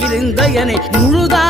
இருந்த என முழுதா